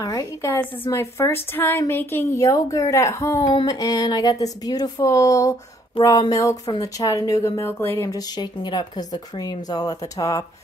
All right, you guys, this is my first time making yogurt at home, and I got this beautiful raw milk from the Chattanooga Milk Lady. I'm just shaking it up because the cream's all at the top.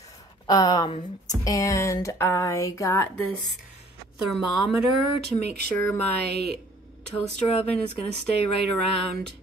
Um, and I got this thermometer to make sure my toaster oven is going to stay right around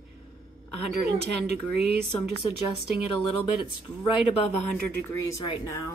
110 degrees. So I'm just adjusting it a little bit. It's right above 100 degrees right now.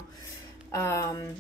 Um,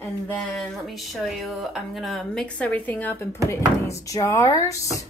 and then let me show you, I'm gonna mix everything up and put it in these jars.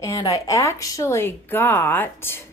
And I actually got,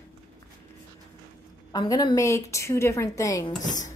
I'm gonna make two different things.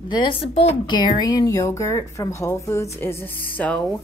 This Bulgarian yogurt from Whole Foods is so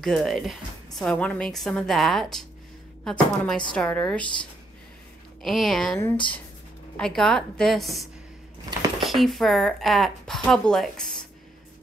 good. So I wanna make some of that. That's one of my starters. And I got this kefir at Publix.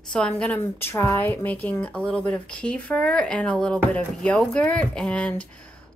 So I'm going to try making a little bit of kefir and a little bit of yogurt and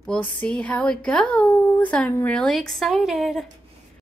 we'll see how it goes. I'm really excited.